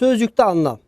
Sözcükte anlam.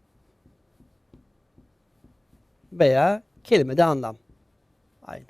Veya kelimede anlam. Aynı.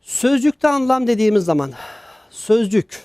Sözcükte anlam dediğimiz zaman sözcük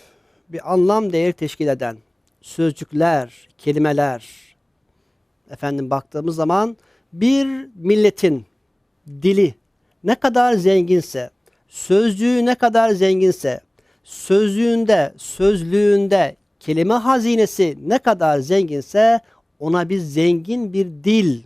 bir anlam değeri teşkil eden sözcükler, kelimeler efendim baktığımız zaman bir milletin dili ne kadar zenginse, sözcüğü ne kadar zenginse, sözlüğünde, sözlüğünde kelime hazinesi ne kadar zenginse ona biz zengin bir dil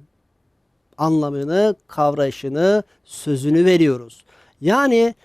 anlamını, kavrayışını, sözünü veriyoruz. Yani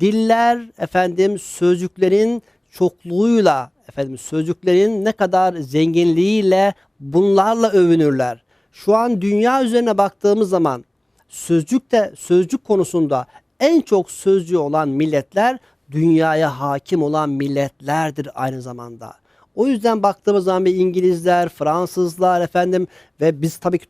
diller efendim sözcüklerin çokluğuyla efendim sözcüklerin ne kadar zenginliğiyle bunlarla övünürler. Şu an dünya üzerine baktığımız zaman sözcükte sözcük konusunda en çok sözcüğü olan milletler dünyaya hakim olan milletlerdir aynı zamanda. O yüzden baktığımız zaman bir İngilizler, Fransızlar efendim ve biz tabii ki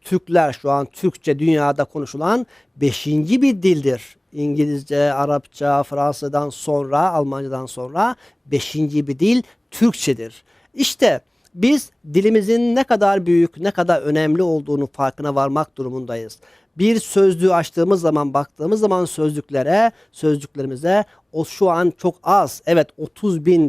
Türkler şu an Türkçe dünyada konuşulan beşinci bir dildir. İngilizce, Arapça, Fransızdan sonra, Almancadan sonra beşinci bir dil Türkçedir. İşte biz dilimizin ne kadar büyük, ne kadar önemli olduğunu farkına varmak durumundayız. Bir sözlüğü açtığımız zaman, baktığımız zaman sözlüklere, sözcüklerimize o şu an çok az. Evet 30 bin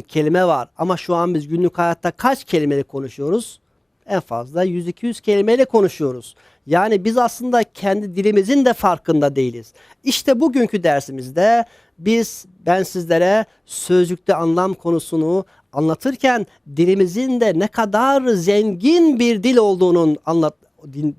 kelime var ama şu an biz günlük hayatta kaç kelimeyle konuşuyoruz? En fazla 100-200 kelimeyle konuşuyoruz. Yani biz aslında kendi dilimizin de farkında değiliz. İşte bugünkü dersimizde biz ben sizlere sözcükte anlam konusunu anlatırken dilimizin de ne kadar zengin bir dil olduğunun anlat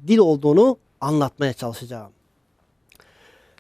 dil olduğunu anlatmaya çalışacağım.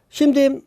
Şimdi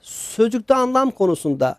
sözcükte anlam konusunda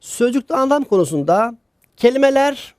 sözcükte anlam konusunda kelimeler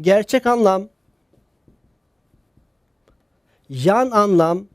gerçek anlam, yan anlam,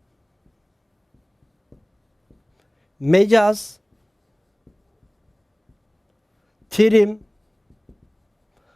mecaz, terim,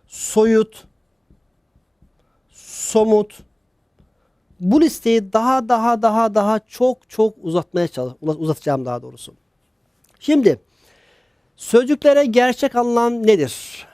soyut, somut. Bu listeyi daha daha daha daha çok çok uzatmaya çalış uzatacağım daha doğrusu. Şimdi sözcüklere gerçek anlam nedir?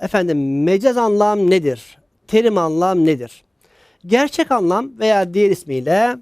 Efendim mecaz anlam nedir? Terim anlam nedir? Gerçek anlam veya diğer ismiyle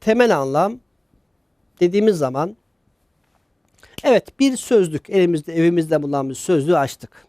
temel anlam dediğimiz zaman evet bir sözlük elimizde evimizde bulunan bir sözlüğü açtık.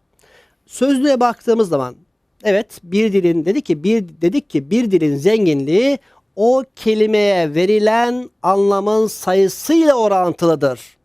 Sözlüğe baktığımız zaman evet bir dilin dedi ki bir dedik ki bir dilin zenginliği o kelimeye verilen anlamın sayısıyla orantılıdır.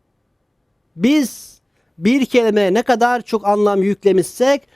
Biz bir kelimeye ne kadar çok anlam yüklemişsek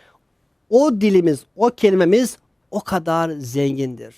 o dilimiz, o kelimemiz o kadar zengindir.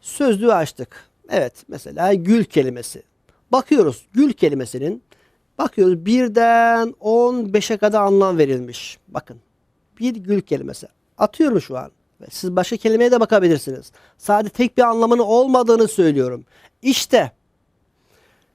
Sözlüğü açtık. Evet mesela gül kelimesi. Bakıyoruz gül kelimesinin bakıyoruz birden 15'e kadar anlam verilmiş. Bakın bir gül kelimesi. Atıyorum şu an. Siz başka kelimeye de bakabilirsiniz. Sadece tek bir anlamının olmadığını söylüyorum. İşte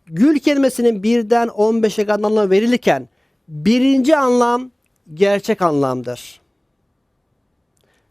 gül kelimesinin birden 15'e kadar anlam verilirken birinci anlam gerçek anlamdır.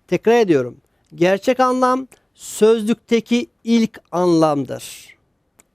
Tekrar ediyorum. Gerçek anlam sözlükteki ilk anlamdır.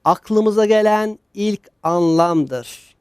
Aklımıza gelen ilk anlamdır.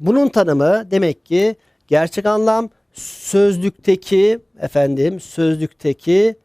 Bunun tanımı demek ki gerçek anlam sözlükteki efendim sözlükteki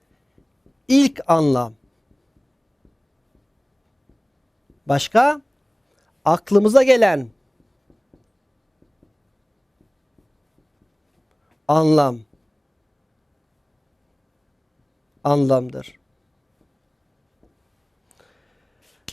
ilk anlam. Başka? Aklımıza gelen anlam anlamdır.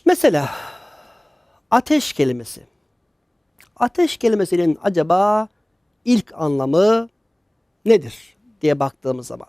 Mesela ateş kelimesi. Ateş kelimesinin acaba ilk anlamı nedir diye baktığımız zaman.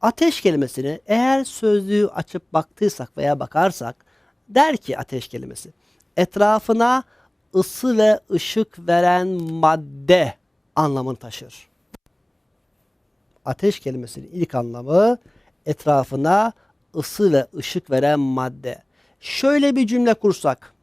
Ateş kelimesini eğer sözlüğü açıp baktıysak veya bakarsak der ki ateş kelimesi etrafına ısı ve ışık veren madde anlamını taşır. Ateş kelimesinin ilk anlamı etrafına ısı ve ışık veren madde. Şöyle bir cümle kursak.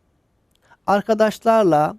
Arkadaşlarla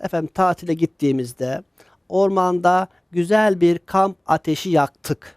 efendim tatile gittiğimizde ormanda güzel bir kamp ateşi yaktık.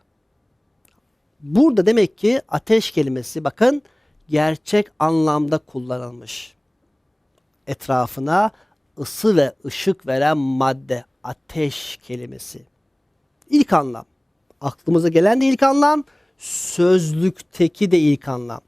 Burada demek ki ateş kelimesi bakın gerçek anlamda kullanılmış. Etrafına ısı ve ışık veren madde ateş kelimesi. İlk anlam. Aklımıza gelen de ilk anlam sözlükteki de ilk anlam.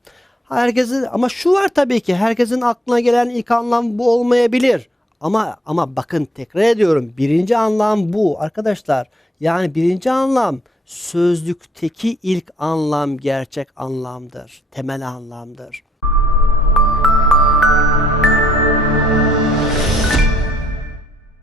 Herkesin ama şu var tabii ki herkesin aklına gelen ilk anlam bu olmayabilir. Ama ama bakın tekrar ediyorum birinci anlam bu arkadaşlar. Yani birinci anlam sözlükteki ilk anlam gerçek anlamdır. Temel anlamdır.